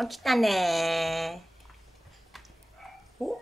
起きたね。お？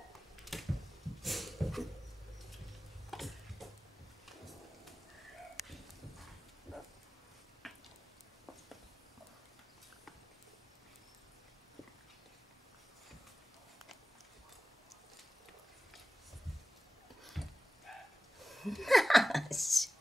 し